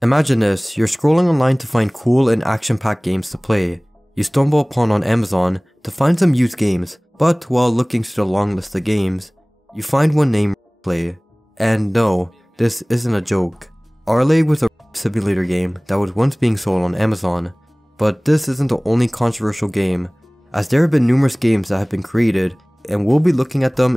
Imagine this, you're scrolling online to find cool and action-packed games to play. You stumble upon on Amazon to find some used games, but while looking through the long list of games, you find one named Play. And no, this isn't a joke. Rlay was a simulator game that was once being sold on Amazon, but this isn't the only controversial game, as there have been numerous games that have been created, and we'll be looking at them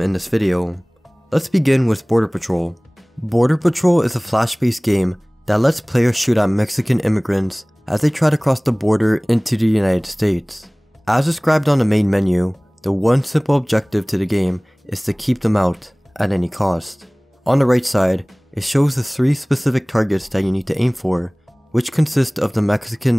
in this video. Let's begin with Border Patrol. Border Patrol is a flash-based game that lets players shoot at Mexican immigrants as they try to cross the border into the United States. As described on the main menu, the one simple objective to the game is to keep them out at any cost. On the right side, it shows the three specific targets that you need to aim for, which consist of the Mexican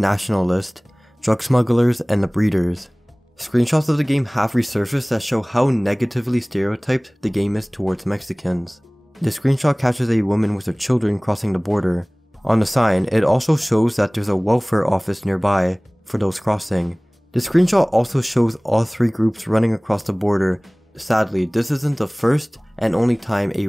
nationalist, drug smugglers, and the breeders. Screenshots of the game have resurfaced that show how negatively stereotyped the game is towards Mexicans. The screenshot captures a woman with her children crossing the border. On the sign, it also shows that there's a welfare office nearby for those crossing. The screenshot also shows all three groups running across the border. Sadly, this isn't the first and only time a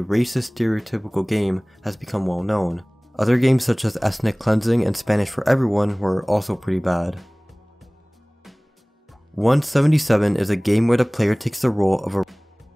racist stereotypical game has become well known. Other games such as Ethnic Cleansing and Spanish for Everyone were also pretty bad. 177 is a game where the player takes the role of a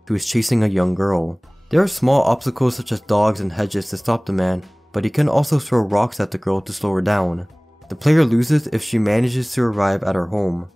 who is chasing a young girl. There are small obstacles such as dogs and hedges to stop the man, but he can also throw rocks at the girl to slow her down. The player loses if she manages to arrive at her home.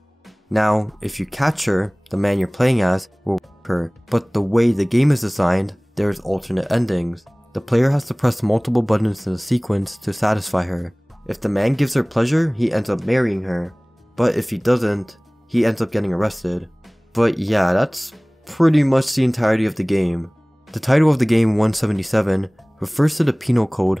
Now, if you catch her, the man you're playing as will her, but the way the game is designed, there's alternate endings. The player has to press multiple buttons in a sequence to satisfy her. If the man gives her pleasure, he ends up marrying her, but if he doesn't, he ends up getting arrested. But yeah, that's pretty much the entirety of the game. The title of the game 177 refers to the Penal Code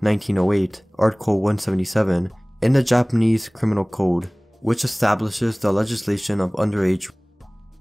1908, Article 177, in the Japanese Criminal Code, which establishes the legislation of underage.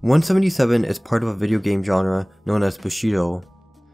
177 is part of a video game genre known as Bushido.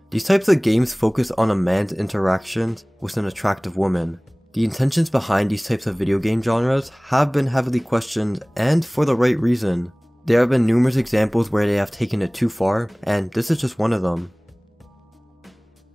These types of games focus on a man's interactions with an attractive woman. The intentions behind these types of video game genres have been heavily questioned and for the right reason. There have been numerous examples where they have taken it too far, and this is just one of them.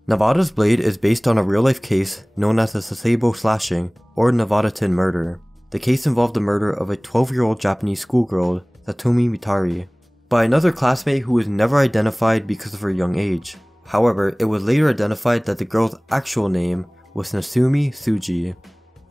Nevada's Blade is based on a real-life case known as the Sasebo slashing or Nevada-tan murder. The case involved the murder of a 12-year-old Japanese schoolgirl, Satomi Mitarai, by another classmate who was never identified because of her young age. However, it was later identified that the girl's actual name was Natsumi Tsuji.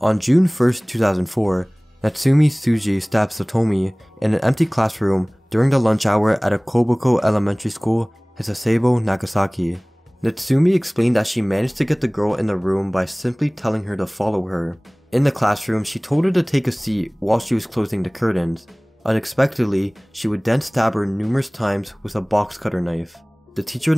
On June 1, 2004, Natsumi Tsuji stabbed Satomi in an empty classroom during the lunch hour at a Kobuko Elementary School in Sasebo, Nagasaki. Natsumi explained that she managed to get the girl in the room by simply telling her to follow her. In the classroom, she told her to take a seat while she was closing the curtains. Unexpectedly, she would then stab her numerous times with a box cutter knife. The teacher in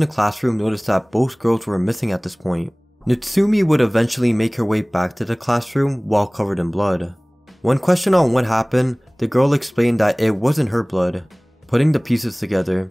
the classroom noticed that both girls were missing at this point. Natsumi would eventually make her way back to the classroom while covered in blood. When questioned on what happened, the girl explained that it wasn't her blood. Putting the pieces together,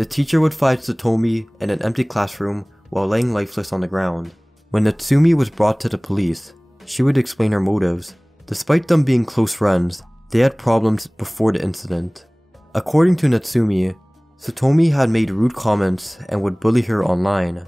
the teacher would find Satomi in an empty classroom while laying lifeless on the ground. When Natsumi was brought to the police, she would explain her motives. Despite them being close friends, they had problems before the incident. According to Natsumi, Satomi had made rude comments and would bully her online.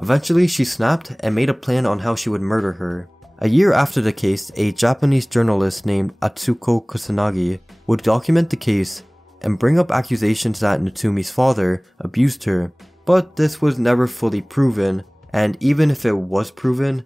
Eventually, she snapped and made a plan on how she would murder her. A year after the case, a Japanese journalist named Atsuko Kusanagi would document the case and bring up accusations that Natsumi's father abused her, but this was never fully proven, and even if it was proven,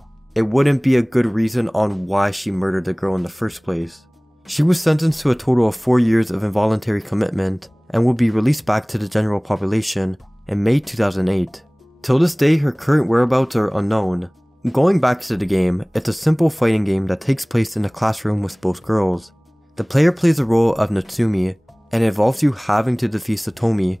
it wouldn't be a good reason on why she murdered the girl in the first place. She was sentenced to a total of 4 years of involuntary commitment and would be released back to the general population in May 2008. Till this day, her current whereabouts are unknown. Going back to the game, it's a simple fighting game that takes place in a classroom with both girls. The player plays the role of Natsumi and involves you having to defeat Satomi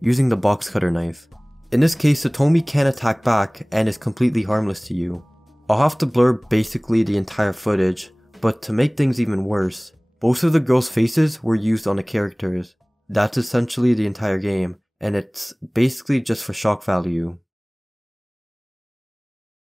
using the box cutter knife. In this case, Satomi can attack back and is completely harmless to you. I'll have to blur basically the entire footage, but to make things even worse, both of the girls' faces were used on the characters. That's essentially the entire game, and it's basically just for shock value.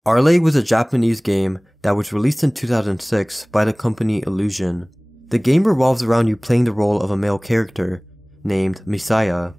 Rlay was a Japanese game that was released in 2006 by the company Illusion. The game revolves around you playing the role of a male character, named Masaya.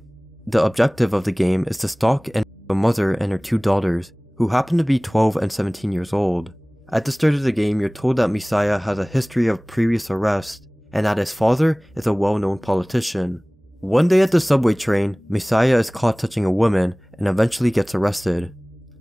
The objective of the game is to stalk and a mother and her two daughters, who happen to be 12 and 17 years old. At the start of the game, you're told that Masaya has a history of previous arrests and that his father is a well-known politician. One day at the subway train, Masaya is caught touching a woman and eventually gets arrested.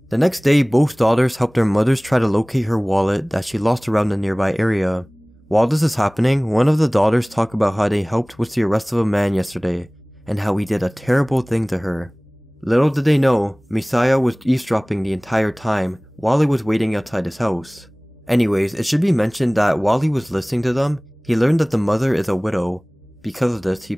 The next day, both daughters help their mothers try to locate her wallet that she lost around the nearby area. While this is happening, one of the daughters talk about how they helped with the arrest of a man yesterday and how he did a terrible thing to her. Little did they know, Masaya was eavesdropping the entire time while he was waiting outside his house. Anyways, it should be mentioned that while he was listening to them, he learned that the mother is a widow. Because of this, he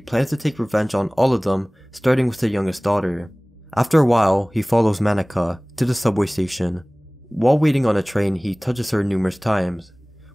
plans to take revenge on all of them, starting with the youngest daughter. After a while, he follows Manaka to the subway station. While waiting on a train, he touches her numerous times.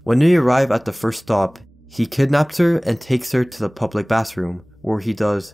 When they arrive at the first stop, he kidnaps her and takes her to the public bathroom, where he does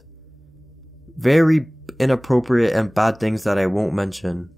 very inappropriate and bad things that I won't mention.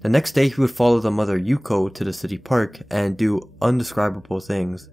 The next day, he would follow the mother Yuko to the city park and do undescribable things.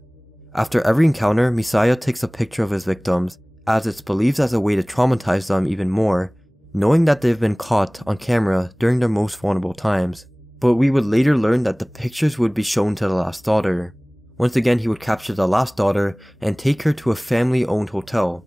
After every encounter, Masaya takes a picture of his victims, as it's believed as a way to traumatize them even more, knowing that they've been caught on camera during their most vulnerable times. But we would later learn that the pictures would be shown to the last daughter. Once again, he would capture the last daughter and take her to a family owned hotel.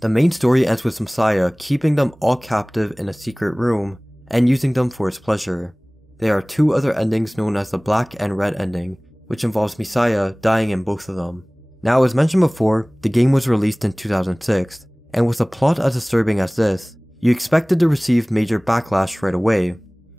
The main story ends with Masaya keeping them all captive in a secret room and using them for his pleasure. There are two other endings known as the black and red ending, which involves Masaya dying in both of them. Now as mentioned before, the game was released in 2006, and with a plot as disturbing as this, you expected to receive major backlash right away.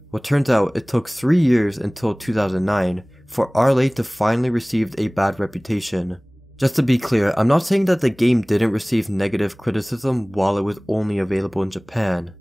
What turns out, it took 3 years until 2009 for Arle to finally receive a bad reputation. Just to be clear, I'm not saying that the game didn't receive negative criticism while it was only available in Japan.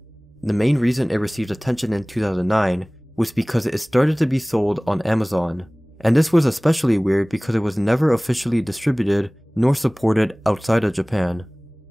The main reason it received attention in 2009 was because it started to be sold on Amazon, and this was especially weird because it was never officially distributed nor supported outside of Japan.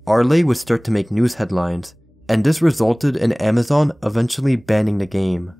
Arle would start to make news headlines, and this resulted in Amazon eventually banning the game.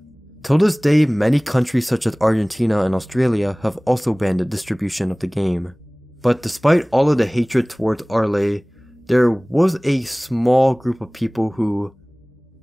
Till this day, many countries such as Argentina and Australia have also banned the distribution of the game. But despite all of the hatred towards Arle, there was a small group of people who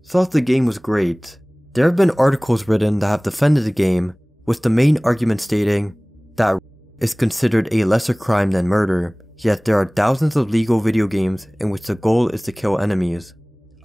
thought the game was great. There have been articles written that have defended the game, with the main argument stating that is considered a lesser crime than murder, yet there are thousands of legal video games in which the goal is to kill enemies.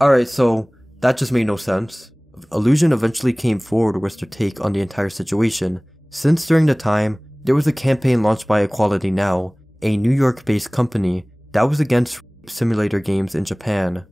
Alright, so that just made no sense. Illusion eventually came forward with their take on the entire situation, since during the time, there was a campaign launched by Equality Now a New York based company that was against simulator games in Japan.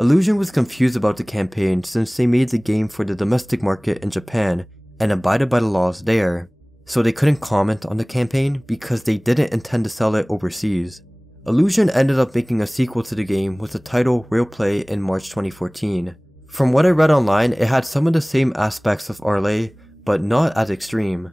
Illusion was confused about the campaign since they made the game for the domestic market in Japan and abided by the laws there, so they couldn't comment on the campaign because they didn't intend to sell it overseas. Illusion ended up making a sequel to the game with the title Real Play in March 2014. From what I read online, it had some of the same aspects of Arle, but not as extreme.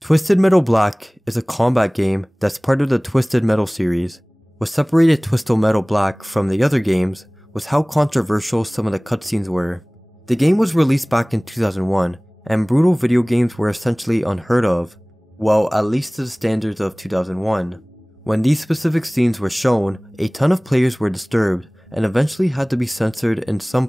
Twisted Metal Black is a combat game that's part of the Twisted Metal series. What separated Twisted Metal Black from the other games was how controversial some of the cutscenes were. The game was released back in 2001, and brutal video games were essentially unheard of, well at least to the standards of 2001. When these specific scenes were shown, a ton of players were disturbed and eventually had to be censored in some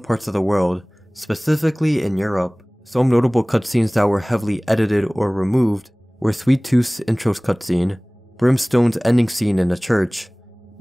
parts of the world, specifically in Europe. Some notable cutscenes that were heavily edited or removed were Sweet Tooth's intro's cutscene, Brimstone's ending scene in the church,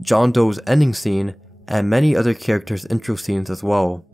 John Doe's ending scene, and many other characters' intro scenes as well.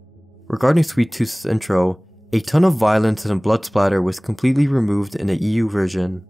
Regarding Sweet Tooth's intro, a ton of violence and blood splatter was completely removed in the EU version.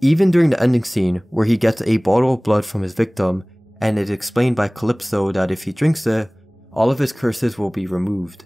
Even during the ending scene, where he gets a bottle of blood from his victim, and it's explained by Calypso that if he drinks it, all of his curses will be removed.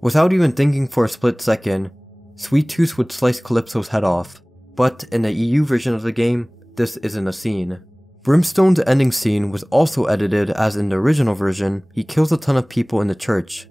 Without even thinking for a split second, Sweet Tooth would slice Calypso's head off, but in the EU version of the game, this isn't a scene. Brimstone's ending scene was also edited as in the original version, he kills a ton of people in the church,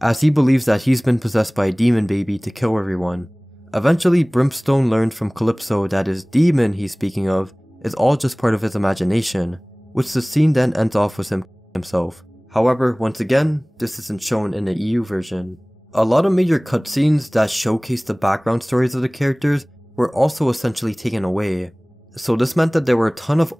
as he believes that he's been possessed by a demon baby to kill everyone. Eventually, Brimstone learned from Calypso that his demon he's speaking of is all just part of his imagination, which the scene then ends off with him himself. However, once again, this isn't shown in the EU version. A lot of major cutscenes that showcase the background stories of the characters were also essentially taken away. So this meant that there were a ton of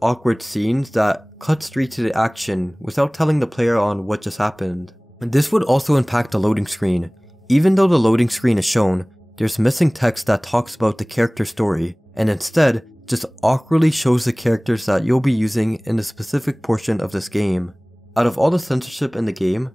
awkward scenes that cut straight to the action without telling the player on what just happened. This would also impact the loading screen. Even though the loading screen is shown, there's missing text that talks about the character story, and instead just awkwardly shows the characters that you'll be using in a specific portion of this game. Out of all the censorship in the game,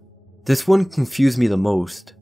this one confused me the most.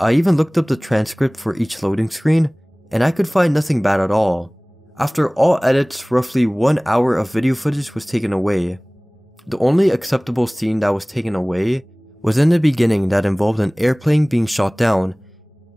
I even looked up the transcript for each loading screen, and I could find nothing bad at all. After all edits, roughly one hour of video footage was taken away. The only acceptable scene that was taken away was in the beginning that involved an airplane being shot down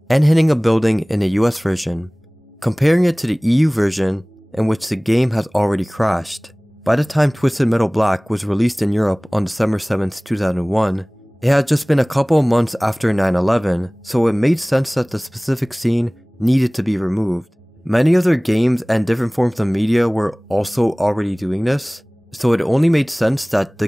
and hitting a building in the US version, comparing it to the EU version in which the game has already crashed. By the time Twisted Metal Black was released in Europe on December 7, 2001, it had just been a couple months after 9-11, so it made sense that the specific scene needed to be removed. Many other games and different forms of media were also already doing this, so it only made sense that the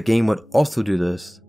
game would also do this.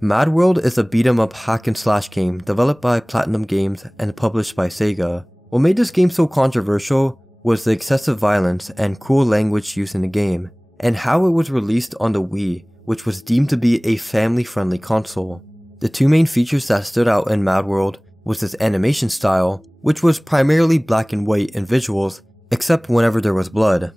Mad World is a beat 'em up hack and slash game developed by Platinum Games and published by Sega. What made this game so controversial was the excessive violence and cruel language used in the game, and how it was released on the Wii, which was deemed to be a family-friendly console. The two main features that stood out in Mad World was its animation style, which was primarily black and white in visuals, except whenever there was blood.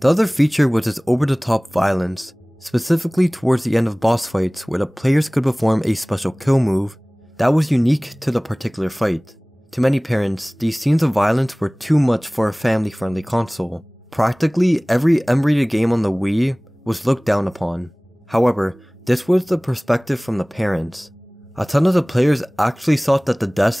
The other feature was its over-the-top violence, specifically towards the end of boss fights where the players could perform a special kill move that was unique to the particular fight. To many parents, these scenes of violence were too much for a family-friendly console. Practically every M-rated game on the Wii was looked down upon. However, this was the perspective from the parents. A ton of the players actually thought that the deaths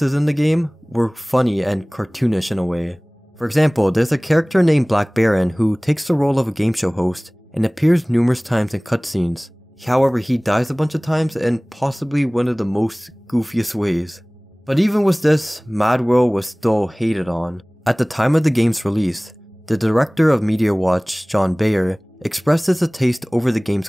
in the game were funny and cartoonish in a way. For example, there's a character named Black Baron who takes the role of a game show host and appears numerous times in cutscenes. However, he dies a bunch of times in possibly one of the most goofiest ways. But even with this, Mad World was still hated on. At the time of the game's release, the director of Media Watch, John Beyer, expressed his taste over the game's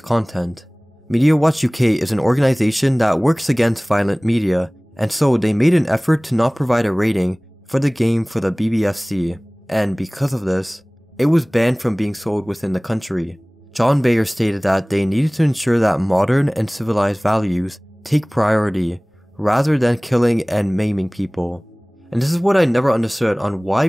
content. Media Watch UK is an organization that works against violent media, and so they made an effort to not provide a rating for the game for the BBFC, and because of this, it was banned from being sold within the country. John Beyer stated that they needed to ensure that modern and civilized values take priority rather than killing and maiming people. And this is what I never understood on why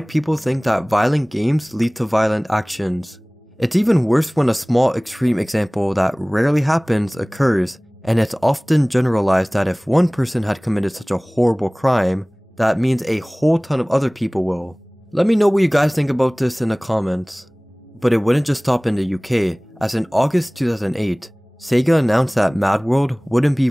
people think that violent games lead to violent actions. It's even worse when a small extreme example that rarely happens occurs, and it's often generalized that if one person had committed such a horrible crime, that means a whole ton of other people will. Let me know what you guys think about this in the comments. But it wouldn't just stop in the UK, as in August 2008, Sega announced that Mad World wouldn't be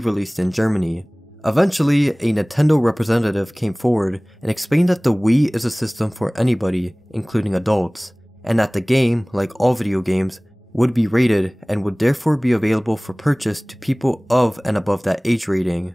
released in Germany. Eventually, a Nintendo representative came forward and explained that the Wii is a system for anybody, including adults, and that the game, like all video games, would be rated and would therefore be available for purchase to people of and above that age rating.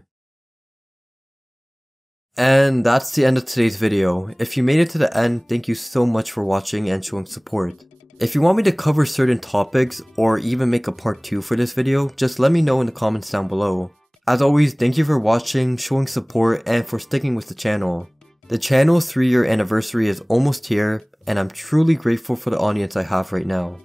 And that's the end of today's video. If you made it to the end, thank you so much for watching and showing support. If you want me to cover certain topics or even make a part 2 for this video, just let me know in the comments down below. As always, thank you for watching, showing support, and for sticking with the channel. The channel's 3 year anniversary is almost here, and I'm truly grateful for the audience I have right now.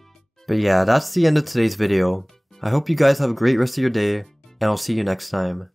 But yeah, that's the end of today's video. I hope you guys have a great rest of your day, and I'll see you next time.